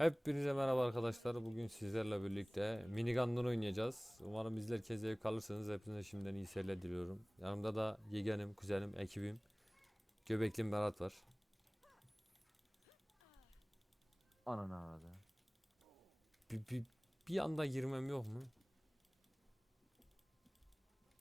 Hepinize merhaba arkadaşlar. Bugün sizlerle birlikte minigun'dan oynayacağız. Umarım izlerken zevk alırsınız. Hepinize şimdiden iyi seyirler diliyorum. Yanımda da yeğenim, kuzenim, ekibim, göbeklim Berat var. Ananı aradı. Bir, bir, bir anda girmem yok mu?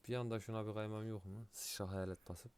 Bir anda şuna bir kaymam yok mu? Sıçra hayalet basıp.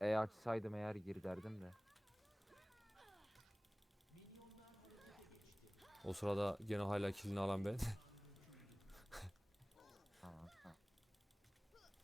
E açsaydım eğer gir derdim de. O sırada gene hala kilini alan ben. Tamam tamam.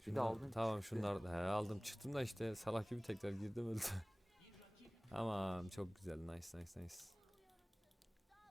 Bir de Şunlar- aldın Tamam çıktı. şunlar da he, aldım çıktım da işte salak gibi tekrar girdim öldü. Tamam çok güzel nice nice nice.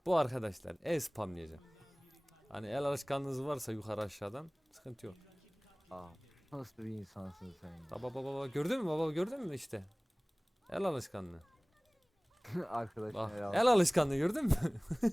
Bu arkadaşlar el spamlayacağım. Hani el alışkanlığınız varsa yukarı aşağıdan sıkıntı yok. Aa, nasıl bir insansın sen ya? Baba baba baba gördün mü baba gördün mü işte. El alışkanlığı. Bak, ya. el alışkanlığı gördün mü?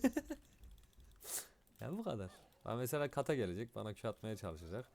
yani bu kadar. Ben mesela kata gelecek bana Q atmaya çalışacak.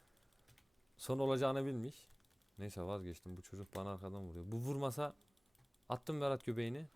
Son olacağını bilmiş. Neyse vazgeçtim bu çocuk bana arkadan vuruyor. Bu vurmasa attım Berat göbeğini.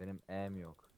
Benim E'm yok.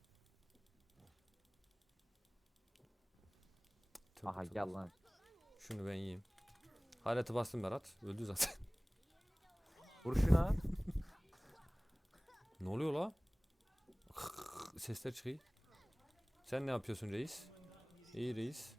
Tövbe Aha tövbe. gel lan. Şunu ben yiyeyim. Haleti bastım Berat. Öldü zaten. Vur şuna. ne oluyor la? Sesler çıkıyor. Sen ne yapıyorsun reis? İyi reis.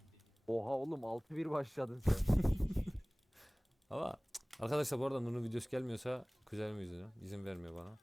Oha oğlum 6-1 başladın sen. Ama cık, arkadaşlar bu arada Nunu videosu gelmiyorsa kuzenim yüzünden izin vermiyor bana.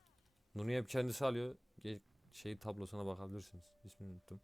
Nunu'yu hep kendisi alıyor. Ge- şey tablosuna bakabilirsiniz. İsmini unuttum.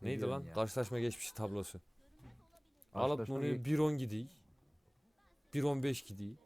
Ne Neydi diyorsun lan? ya? Karşılaşma geçmişi tablosu. Alıp Karşılaşma Nunu'yu geç- 1.10 gidiyor. 1.15 gidiyor.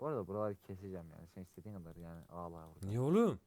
Bu arada buraları keseceğim yani. Sen istediğin kadar yani ağla burada. Niye oğlum?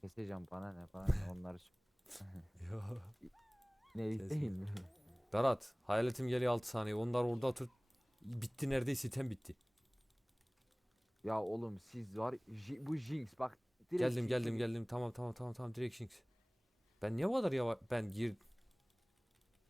Keseceğim bana ne bana ne onları Ya. ne Kesme. değil mi? Berat, hayaletim geliyor 6 saniye. Onlar orada otur. Bitti neredeyse item bitti. ya oğlum siz var bu Jinx bak. direkt Geldim Jinx'i geldim geldim. Tamam tamam tamam tamam direkt Jinx. Ben niye bu kadar yavaş ben gir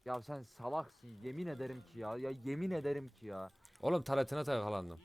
Ya sen salaksın yemin ederim ki ya. Ya yemin ederim ki ya. Oğlum taletine yakalandım.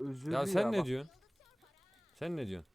Özür Ya sen ne bak- diyorsun? Sen ne diyorsun?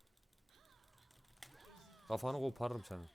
Kafanı koparırım senin.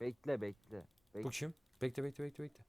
Bekle bekle. Bek- Bu kim? Bekle bekle bekle bekle.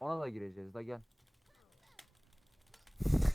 Ona da gireceğiz da gel.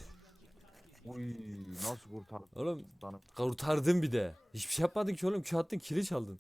Uy nasıl kurtardın Oğlum lanım. kurtardın bir de. Hiçbir şey yapmadın ki oğlum. Q attın kili çaldın.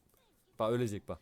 Bak ölecek bak.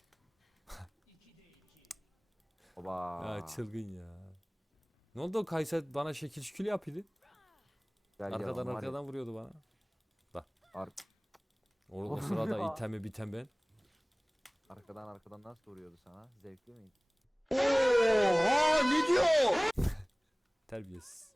Baba. Ya çılgın ya. Ne oldu o Kayser bana şekil şükül yapıyordu. Gel, gel, Arkadan ya, arkadan vuruyordu bana. ar- O, o sırada itemi biten ben. arkadan arkadan nasıl vuruyordu sana? Zevkli miydi? Terbiyesiz.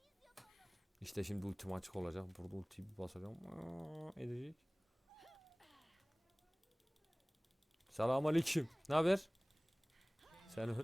İşte şimdi ultim açık olacak. Burada ultiyi bir basacağım. Aa, Edecek. Selamünaleyküm. Ne haber? Sen öl.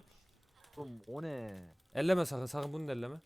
Oğlum o ne? Elleme sakın sakın bunu da elleme.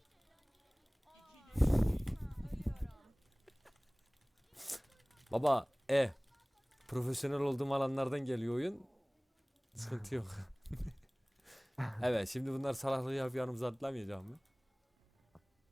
Baba e profesyonel olduğum alanlardan geliyor oyun. Sıkıntı yok. evet şimdi bunlar salaklığı yapıp yanımıza atlamayacak mı?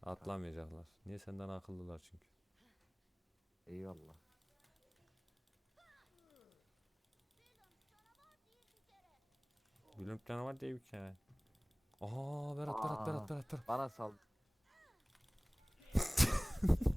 Atlamayacaklar. Niye senden akıllılar çünkü. Eyvallah. Gülüm canavar değil ki. Aa Berat Berat Aa. Berat Berat Berat. Bana sal.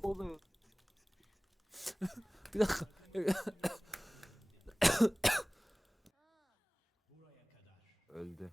Oğlum. Bir dakika. Öldü.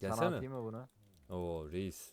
Sana Gelsene. atayım mı bunu? Oo reis.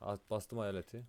At bastım hayaleti.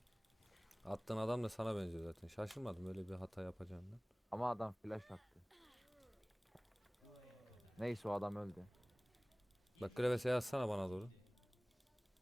Attığın adam da sana benziyor zaten. Şaşırmadım öyle bir hata yapacağından. Ama adam flash attı. Neyse o adam öldü. Bak Greves'e yazsana bana doğru.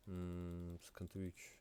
Hmm, sıkıntı büyük.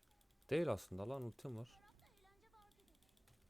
Değil aslında lan ultim var.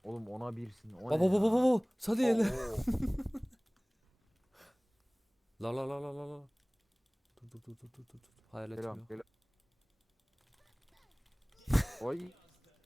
Oğlum ona birsin. O Baba baba baba. Hadi ele. La la la la la la. Dur dur dur dur dur dur. Hayaletim yok. geliyorum. Oy.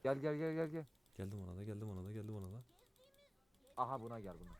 Gel gel gel gel gel. Geldim ona da geldim ona da geldim ona da. Aha buna gel buna.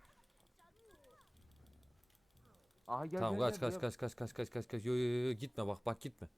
Aha gel tamam gel, kaç gel, kaç gel. kaç kaç kaç kaç kaç kaç. Yo yo yo gitme bak bak gitme.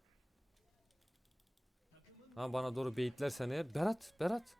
Ha bana doğru beyitlersen eğer. Berat, Berat.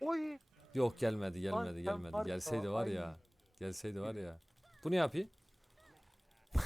Oy. Yok gelmedi, gelmedi, sen gelmedi. var ya, Gelseydi var ya. ay. Gelseydi var ya. Bu ne yapayım?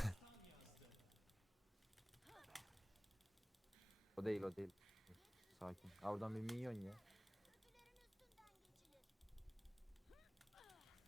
O değil o değil. Sakin. Ha, Oradan bir minyon ya.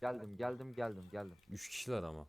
Geldim geldim geldim geldim. Üç kişiler ama.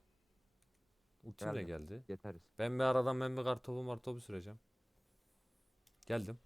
Ultim de Geldim. geldi. Yeteriz. Ben bir aradan ben bir kartopu martopu süreceğim. Geldim.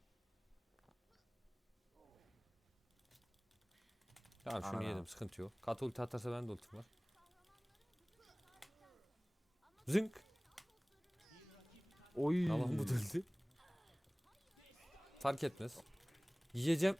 Tamam şunu Ana. yedim sıkıntı yok. Kat ulti atarsa ben de ultim var. Zınk. Oy. Tamam bu öldü. Fark etmez. Yiyeceğim.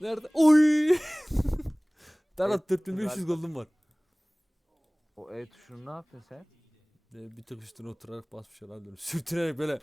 Nerede? Oy! Berat Evet, 4500 gold'um var. O E tuşunu ne yaptın sen? Ee, Bir tık üstüne oturarak basmış olabilirim. Sürtünerek böyle.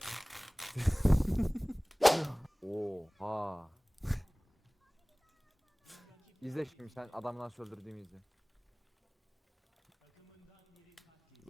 Oha. İzle şimdi sen adamı nasıl öldürdüğümü izle.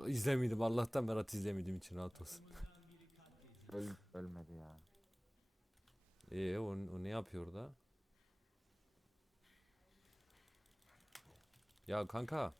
İzlemiyordum Allah'tan Berat izlemediğim için rahat olsun. Öl ölmedi ya. Ee o, o ne yapıyor orada? Ya kanka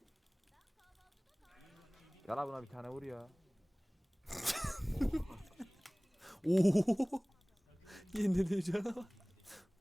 Abi buna bir tane vur ya. Oo! Yenileceğim.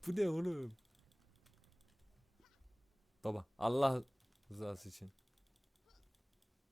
Bu ne oğlum? Baba Allah rızası için.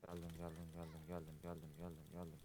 Geldim geldim geldim geldim geldim geldim geldim.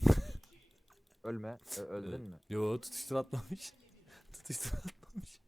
Ölme. Ö- öldün mü? Yo tutuştur atmamış. tutuştur atmamış.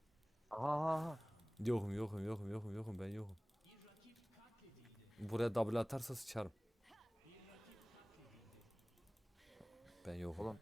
Aha. Yokum yokum yokum yokum yokum ben yokum. Buraya double atarsa sıçarım. Ben yokum. Oğlum.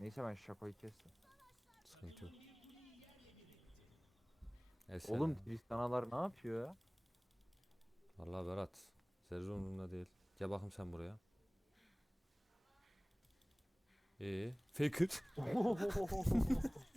Neyse ben şakoyu kestim. Sıkıntı yok. Neyse Oğlum. Tristanalar ne yapıyor ya? Vallahi Berat. Zerre umurumda değil. Gel bakayım sen buraya. Ee, Faker.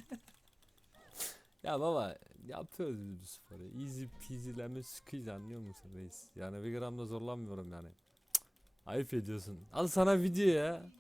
ya baba yapıyoruz biz bu sporu. Easy peasy lemon squeeze anlıyor musun reis? Yani bir gram da zorlanmıyorum yani. Cık, Ayıp ediyorsun. Al sana video ya.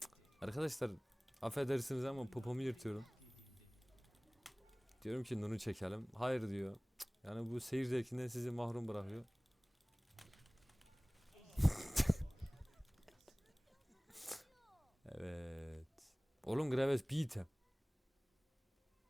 Cık, Arkadaşlar affedersiniz ama popomu yırtıyorum. Diyorum ki Nunu çekelim. Hayır diyor. Cık, Yani bu seyir zevkinden sizi mahrum bırakıyor. Evet. Oğlum Graves bir item.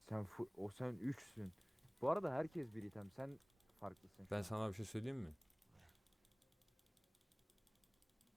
Sen fu- o sen 3'sün. Bu arada herkes bir item. Sen farklısın. şu Ben an. sana bir şey söyleyeyim mi?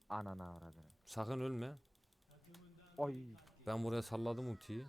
Ananı aradın. Sakın ölme. Ay. Ben buraya salladım ultiyi.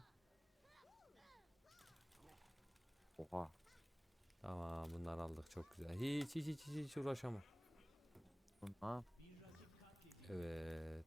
Oha. Tamam bunları aldık çok güzel. Hiç hiç hiç hiç, hiç uğraşamam. Yap? Evet.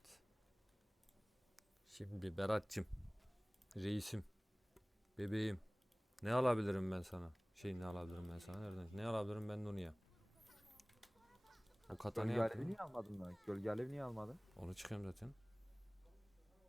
Şimdi Berat'cım. Reisim. Bebeğim. Ne alabilirim ben sana? Şey ne alabilirim ben sana? Nereden? Ne alabilirim ben Nunu'ya? O kata ne Gölge alevi niye almadın lan? Gölge alevi niye almadın? Onu çıkıyorum zaten.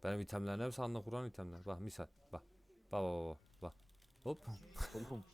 Benim itemlerim hepsi anda kuran itemler. Bak misal. Bak. Bak bak bak. bak. Hop. Oğlum.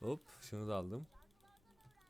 Hop. Şunu da aldım.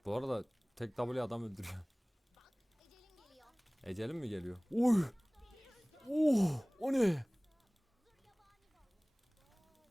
Bu arada tek W adam öldürüyor. Ecelim mi geliyor? Oy. Oh, o ne?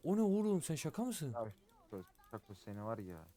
O ne oğlum sen şaka mısın? Çaklı seni var ya.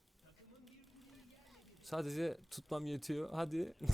Sadece tutmam yetiyor. Hadi.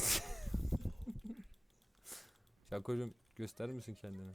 Şakocuğum gösterir misin kendini?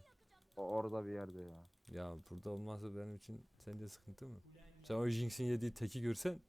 O orada bir yerde ya. Ya burada olması benim için sence sıkıntı mı? Sen o Jinx'in yediği teki görsen.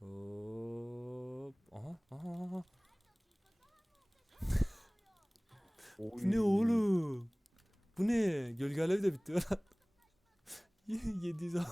Hop. Aha, aha, aha. Bu ne oğlum? Bu ne? Gölge alevi de bitti Berat. 700 al-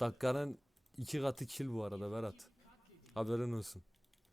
Dakikanın iki katı kill bu arada Berat. Haberin olsun.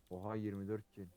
Oha 24 kill.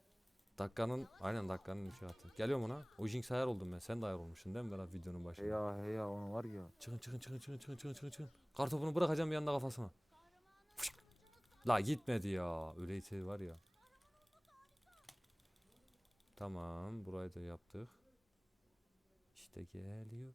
Dakikanın aynen dakikanın iki katı. Geliyorum ona. O Jinx ayar oldum ben. Sen de ayar olmuşsun değil mi Berat videonun başında? ya hey ya onu var ya. Çıkın çıkın çıkın çıkın çıkın çıkın çıkın çıkın. Kartopunu bırakacağım bir yanda kafasına. Fışk. La gitmedi ya. Öyleyse var ya. Tamam burayı da yaptık. İşte geliyor.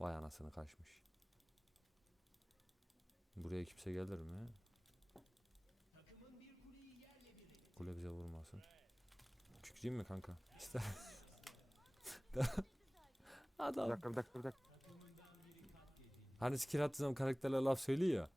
Vay anasını kaçmış. Buraya kimse gelir mi? mısın? Kükreyim mi kanka? İster. Bir Adam. dakika bir dakika bir dakika. Hani skill attığı zaman karakterler laf söylüyor ya.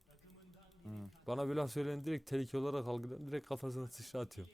Hı. Bana bir laf söyleyen direkt tehlike olarak algılıyorum. Direkt kafasına sıçra atıyorum.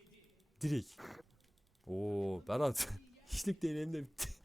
Direkt. Oo Berat. Hiçlik deneyim de bitti.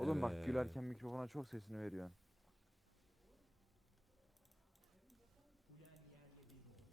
Oğlum bak Evet. gülerken mikrofona çok sesini veriyorsun.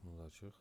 Bunu da açık.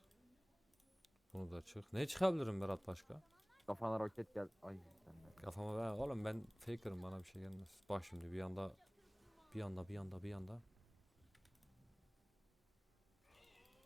Bunu da açık. Ne çıkabilirim Berat başka? Kafana roket gel. Ay sen de. Kafama ben oğlum ben faker'ım bana bir şey gelmez. Bak şimdi bir anda bir anda bir anda bir anda.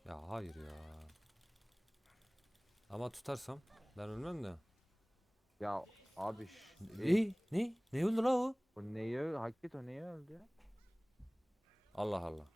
Ya hayır ya. Ama tutarsam ben ölmem de. Ya abi şş, Ne? Ne? Ne öldü la o? O neyi öldü? Hakikaten o neyi öldü ya? Allah Allah.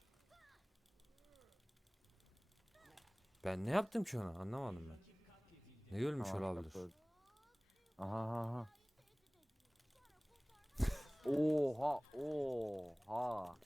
Ben ne yaptım ki ona? Anlamadım ben. Ne ölmüş Tamam, olabilir? öldü. Aha aha oha oha.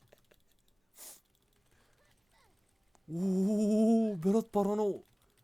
Oo, Berat Baron'a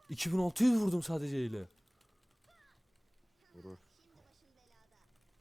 2600 vurdum sadece ile.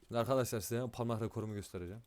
Şimdi Arkadaşlar size parmak rekorumu göstereceğim.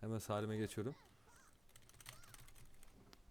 Hemen Salim'e geçiyorum.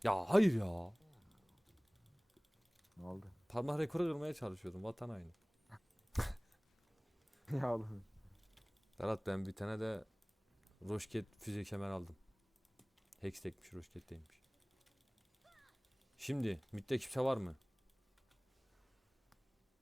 Ya hayır ya. Ne oldu? Parmak rekoru kırmaya çalışıyordum vatan haini. ya oğlum. Berat ben bir tane de roşket füze kemer aldım. Hex tekmiş roşket değilmiş. Şimdi midde kimse var mı?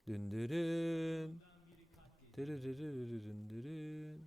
Dündürün. Dırırırırırındırın.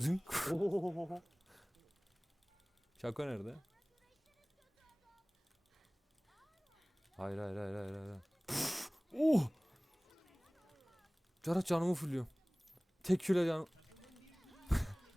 Zınk. Şako nerede? Hayır hayır hayır hayır hayır. oh! Carat canımı fulluyor. Tek küle canım.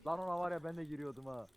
Lan ona var ya ben de giriyordum ha.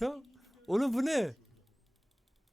Ya oğlum bu ne?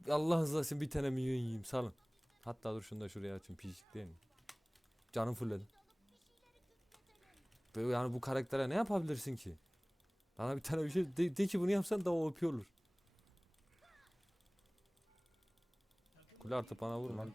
Allah rızası için bir tane milyon yiyeyim salın. Hatta dur şunu da şuraya açayım pişik değil mi? Canım fullledim. Böyle yani bu karaktere ne yapabilirsin ki? Bana bir tane bir şey de, de ki bunu yapsan daha OP olur. Kule artık bana vurma.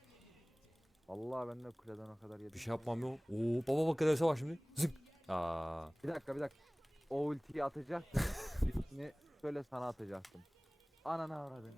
Vallahi ben de kuleden o kadar yedim. Bir şey yapmam yok. Oo baba bak grevse var şimdi. Zık. Aa. Bir dakika bir dakika. O ultiyi atacaktım. Üstüne şöyle sana atacaktım. Ananı avradın.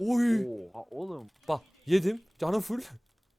Oy. Oha oğlum. Bak yedim. Canım full.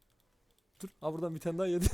Dur. Ha buradan bir tane daha yedim.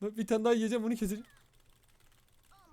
Bir tane daha yiyeceğim bunu keseceğim.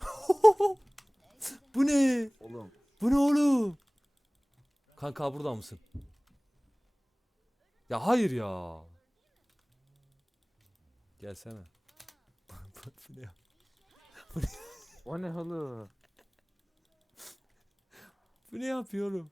Bu ne? Oğlum. Bu ne oğlum? Kanka burada mısın? Ya hayır ya. Gelsene. Bu ne ya? O ne oğlum? Bu ne yapıyor oğlum?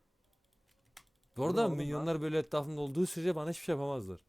Bu arada oğlum milyonlar böyle etrafımda olduğu sürece bana hiçbir şey yapamazlar.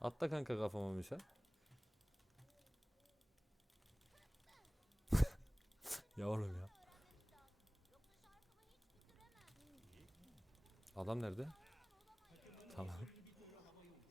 Atla kanka kafama misal. ya oğlum ya. Adam nerede? Tamam.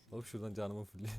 Hop şuradan canımı fulli.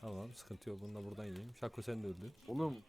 tamam sıkıntı yok. Bunu da buradan yiyeyim. Şako sen de öldün. Oğlum.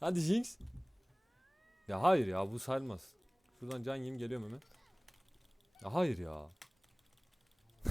Hadi Jinx. Ya hayır ya bu sayılmaz. Şuradan can yiyeyim geliyorum hemen. Ya hayır ya.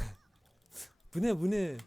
bu ne bu ne?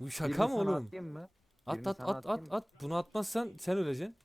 Bu şaka mı oğlum? Mı? At birini at sana at at atayım mı? at. Bunu atmazsan sen öleceksin.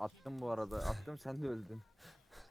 Attım bu arada. Attım sen de öldün.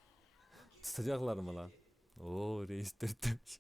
Tutacaklar mı lan? Oo reis demiş.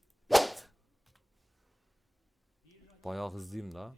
Bayağı hızlıyım da.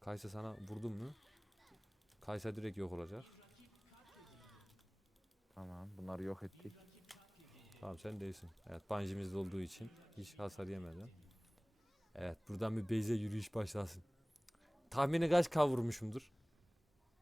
Kaysa sana vurdum mu? Kaysa direkt yok olacak. Tamam bunları yok ettik. Tamam sen değilsin. Evet banjimizde olduğu için hiç hasar yemeden. Evet buradan bir beyze yürüyüş başlasın. Tahmini kaç K vurmuşumdur?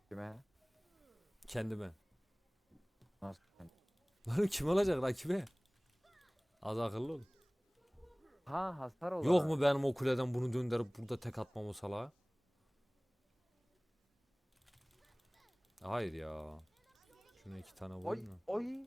Kime? Kendime. Nasıl? Lan kim olacak rakibe? Az akıllı ol. Ha hasar olarak. Yok mu benim o kuleden bunu döndürüp burada tek atmam o salağa? Hayır ya. Şuna iki tane vurayım da. oy.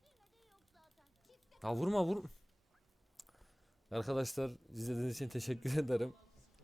Ya vurma vur. Arkadaşlar izlediğiniz için teşekkür ederim.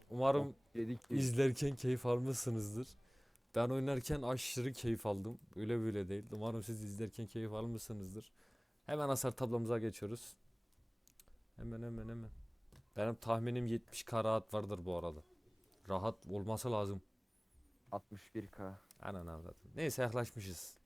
Umarım Dedik ki izlerken keyif almışsınızdır. Ben oynarken aşırı keyif aldım. Öyle böyle değil. Umarım siz izlerken keyif almışsınızdır. Hemen hasar tablomuza geçiyoruz. Hemen hemen hemen. Benim tahminim 70k rahat vardır bu arada. Rahat olması lazım. 61k. Anan avradım. Neyse yaklaşmışız.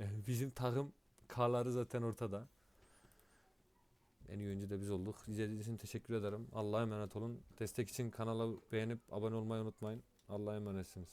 Bizim takım K'ları zaten ortada. En iyi oyuncu da biz olduk. İzlediğiniz için teşekkür ederim. Allah'a emanet olun. Destek için kanala beğenip abone olmayı unutmayın. Allah'a emanetsiniz.